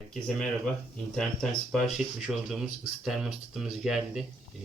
Herkese merhaba. İnternetten sipariş etmiş olduğumuz ısı termostatımız geldi. Ee,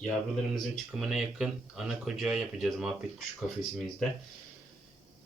yavrularımızın çıkımına yakın ana kocağı yapacağız muhabbet kuşu kafesimizde.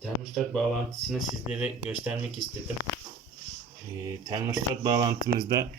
Termostat bağlantısını sizlere göstermek istedim. Ee, termostat bağlantımızda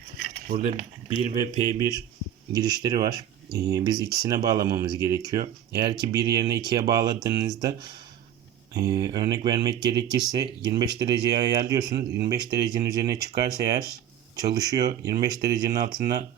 burada 1 ve P1 girişleri var. Ee, biz ikisine bağlamamız gerekiyor. Eğer ki bir yerine ikiye bağladığınızda ee, örnek vermek gerekirse 25 dereceye ayarlıyorsunuz. 25 derecenin üzerine çıkarsa eğer çalışıyor. 25 derecenin altına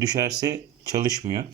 düşerse çalışmıyor.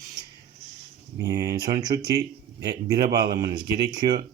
Ee, sonuç o ki e, bire bağlamanız gerekiyor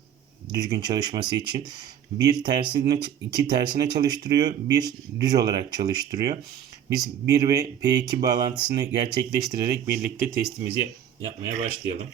düzgün çalışması için. Bir tersine iki tersine çalıştırıyor, bir düz olarak çalıştırıyor. Biz 1 ve P2 bağlantısını gerçekleştirerek birlikte testimizi yapmaya başlayalım.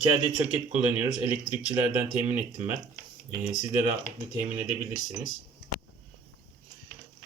2 adet soket kullanıyoruz. Elektrikçilerden temin ettim ben. Ee, siz de rahatlıkla temin edebilirsiniz.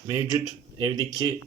Mevcut evdeki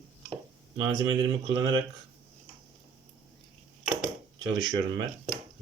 malzemelerimi kullanarak çalışıyorum ben.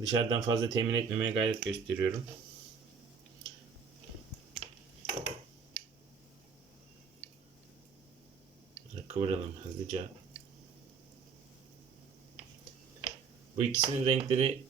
Dışarıdan fazla temin etmemeye gayret gösteriyorum. Kıvıralım hızlıca. Bu ikisinin renkleri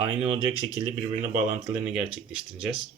aynı olacak şekilde birbirine bağlantılarını gerçekleştireceğiz.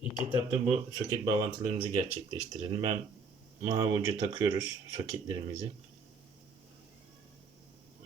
İlk etapta bu soket bağlantılarımızı gerçekleştirelim. Ben mavi uca takıyoruz soketlerimizi.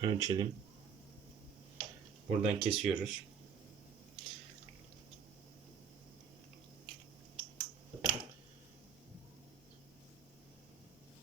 Ölçelim. Buradan kesiyoruz.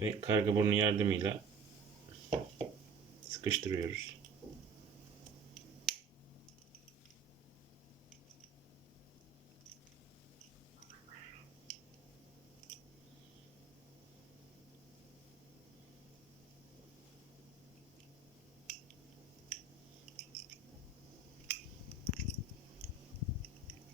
Ve karga burnu yardımıyla sıkıştırıyoruz.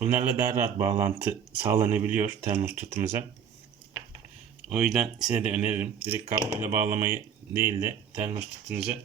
Bunlarla daha rahat bağlantı sağlanabiliyor termostatımıza. O yüzden size de öneririm. Direkt kabloyla bağlamayı değil de termostatınızı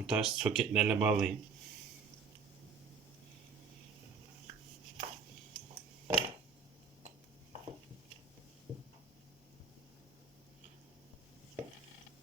bu tarz soketlerle bağlayın.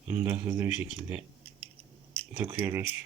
Bunu da hızlı bir şekilde takıyoruz.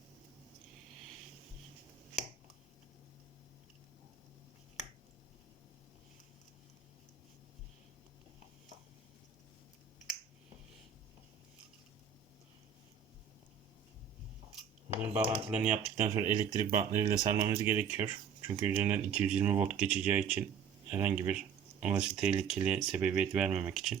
Bunların bağlantılarını yaptıktan sonra elektrik bantlarıyla sarmamız gerekiyor. Çünkü üzerinden 220 volt geçeceği için herhangi bir olası tehlikeli sebebiyet vermemek için.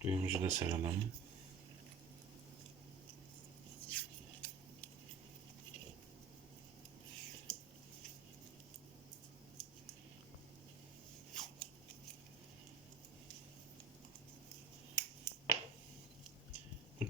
Düğümüzü de saralım.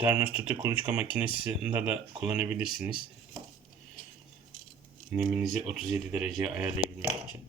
Termostatı kuluçka makinesinde de kullanabilirsiniz. Neminizi 37 dereceye ayarlayabilmek için.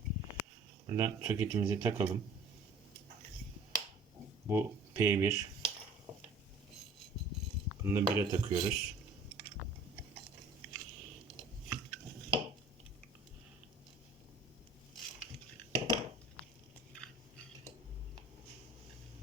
Buradan soketimizi takalım. Bu P1. Bunu da 1'e takıyoruz.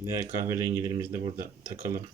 Diğer kahverengilerimizi de burada takalım.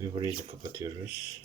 Ve burayı da kapatıyoruz.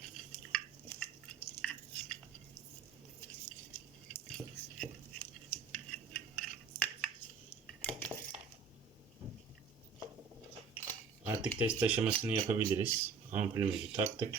Artık test aşamasını yapabiliriz. Ampulümüzü taktık.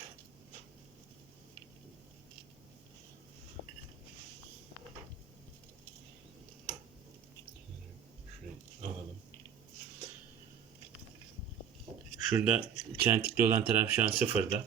Şurada çentikli olan taraf şu an sıfırda.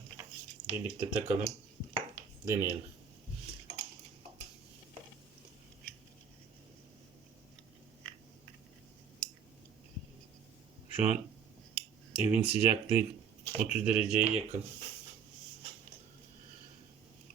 Birlikte takalım. Deneyelim. Şu an evin sıcaklığı 30 dereceye yakın.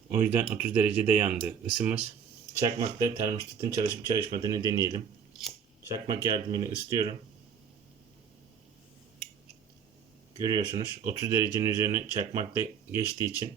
O yüzden 30 derecede yandı ısımız. Çakmakla termostatın çalışıp çalışmadığını deneyelim. Çakmak yardımıyla ısıtıyorum. Görüyorsunuz 30 derecenin üzerine çakmakla geçtiği için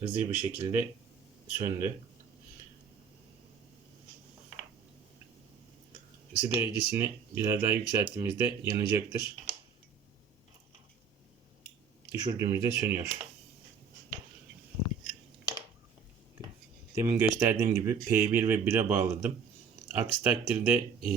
hızlı bir şekilde söndü. Isı derecesini biraz daha yükselttiğimizde yanacaktır. Düşürdüğümüzde sönüyor. Demin gösterdiğim gibi P1 ve 1'e bağladım. Aksi takdirde e,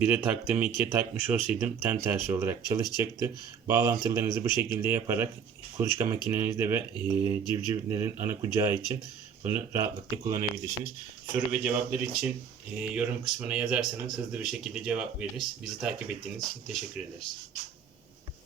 1'e taktığımı 2'ye takmış olsaydım tam tersi olarak çalışacaktı. Bağlantılarınızı bu şekilde yaparak kuluçka makinenizde ve e, civcivlerin ana kucağı için bunu rahatlıkla kullanabilirsiniz. Soru ve cevaplar için e, yorum kısmına yazarsanız hızlı bir şekilde cevap veririz. Bizi takip ettiğiniz için teşekkür ederiz.